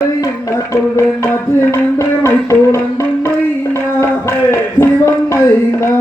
என்ன கொள்வேன் மாற்றி நின்று மை துளங்கும் ஐயா சிவன் ஐயா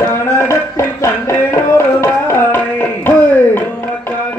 கனகத்தில் கண்டேன் ஒரு வானை ஹே உனக்காக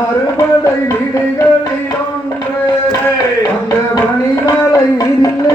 அறுபடை விடுகளில் ஒன்று. அந்த மணிமலை இல்லை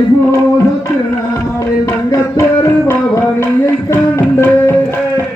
அந்த தைபூசத்து நாளில் தங்கத்தெரு பவனியை கண்டு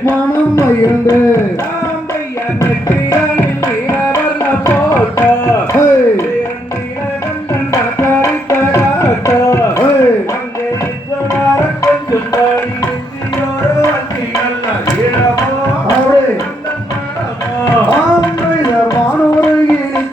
மனம் மகிழ்ந்து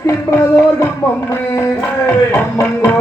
நிற்கின்றதோர் கம்பம்மே அம்மன்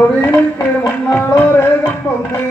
ஒரு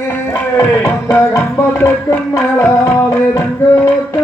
அந்த மேலாவே தங்கோத்து.